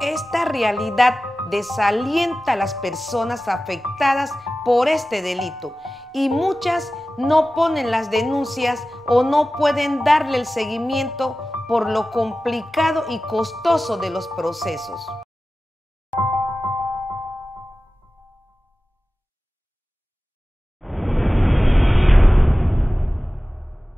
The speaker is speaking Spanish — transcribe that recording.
Esta realidad desalienta a las personas afectadas por este delito y muchas no ponen las denuncias o no pueden darle el seguimiento por lo complicado y costoso de los procesos.